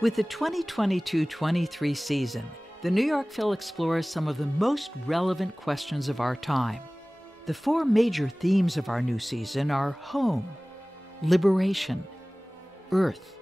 With the 2022 23 season, the New York Phil explores some of the most relevant questions of our time. The four major themes of our new season are home, liberation, earth,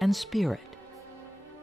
and spirit.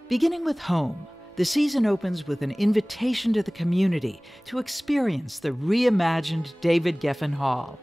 Beginning with home, the season opens with an invitation to the community to experience the reimagined David Geffen Hall.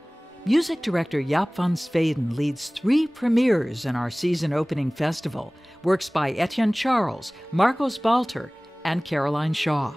Music director Jaap van Zweden leads three premieres in our season opening festival works by Etienne Charles, Marcos Balter, and Caroline Shaw.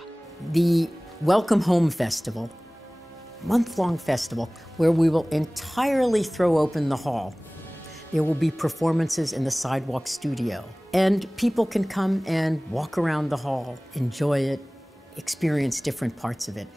The Welcome Home Festival, month long festival, where we will entirely throw open the hall. There will be performances in the Sidewalk Studio, and people can come and walk around the hall, enjoy it, experience different parts of it.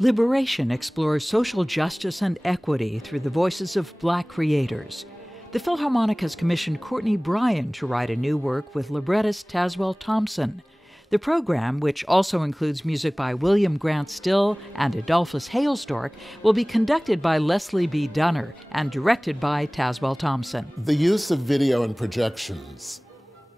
Liberation explores social justice and equity through the voices of black creators. The Philharmonic has commissioned Courtney Bryan to write a new work with librettist Tazewell Thompson. The program, which also includes music by William Grant Still and Adolphus Hailstork, will be conducted by Leslie B. Dunner and directed by Tazewell Thompson. The use of video and projections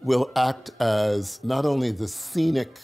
will act as not only the scenic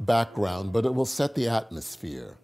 background, but it will set the atmosphere.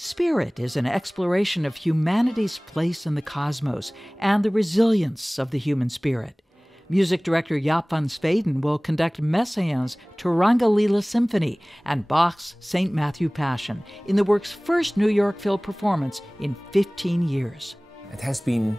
Spirit is an exploration of humanity's place in the cosmos and the resilience of the human spirit. Music director Jaap van Zweden will conduct Messiaen's Turangalîla Symphony and Bach's St. Matthew Passion in the work's first New York Phil performance in 15 years. It has been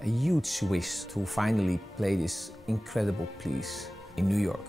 a huge wish to finally play this incredible piece in New York.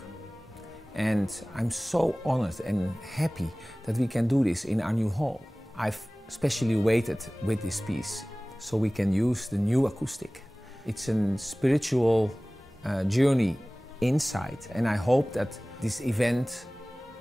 And I'm so honored and happy that we can do this in our new hall. I've specially waited with this piece so we can use the new acoustic. It's a spiritual uh, journey inside and I hope that this event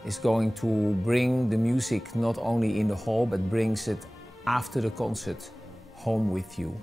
is going to bring the music not only in the hall but brings it after the concert home with you.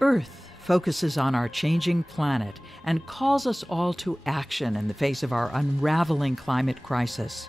Earth focuses on our changing planet and calls us all to action in the face of our unraveling climate crisis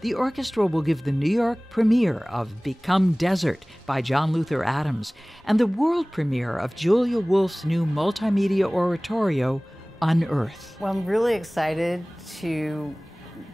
the orchestra will give the New York premiere of Become Desert by John Luther Adams and the world premiere of Julia Wolfe's new multimedia oratorio, Unearth. Well, I'm really excited to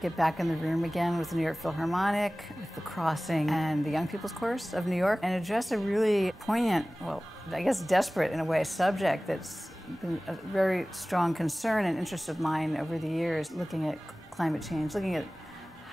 get back in the room again with the New York Philharmonic, with the Crossing and the Young People's Chorus of New York, and address a really poignant, well, I guess desperate in a way, subject that's been a very strong concern and interest of mine over the years, looking at climate change, looking at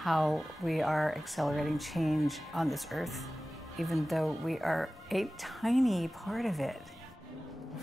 how we are accelerating change on this earth, even though we are a tiny part of it.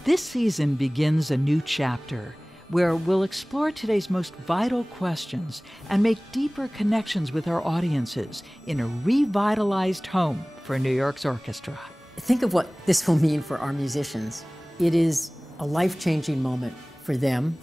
This season begins a new chapter where we'll explore today's most vital questions and make deeper connections with our audiences in a revitalized home for New York's orchestra. Think of what this will mean for our musicians. It is a life changing moment for them,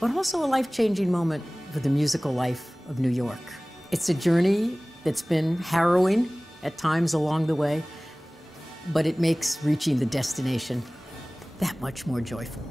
but also a life changing moment for the musical life of New York. It's a journey that's been harrowing at times along the way, but it makes reaching the destination that much more joyful.